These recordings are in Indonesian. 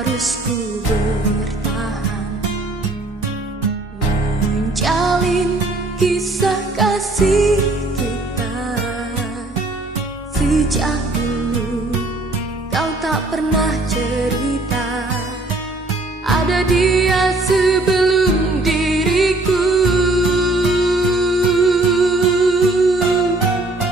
harus ku bertahan. Menjalin kisah kasih kita. Sejak dulu kau tak pernah cerita. Ada dia sebelum diriku.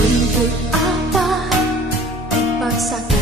Untuk apa dipaksakan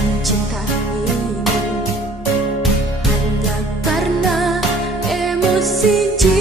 xin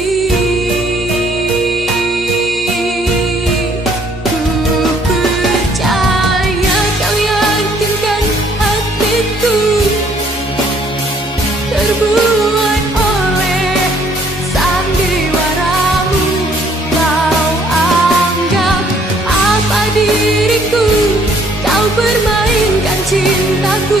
Kau permainkan cintaku.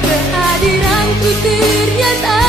Kehadiranku ternyata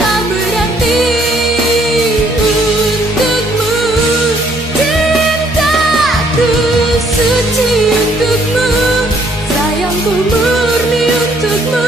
tak berarti untukmu. Cintaku suci untukmu Sayangku murni untukmu.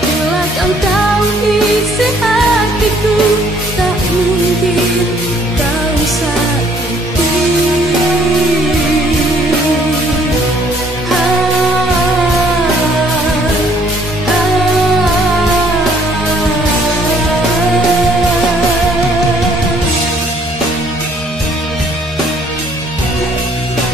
Bila kau tahu isi hatiku Tak mungkin kau sakiti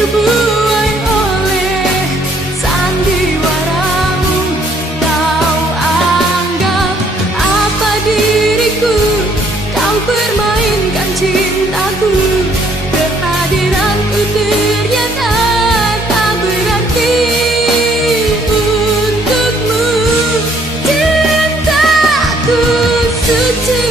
berbuat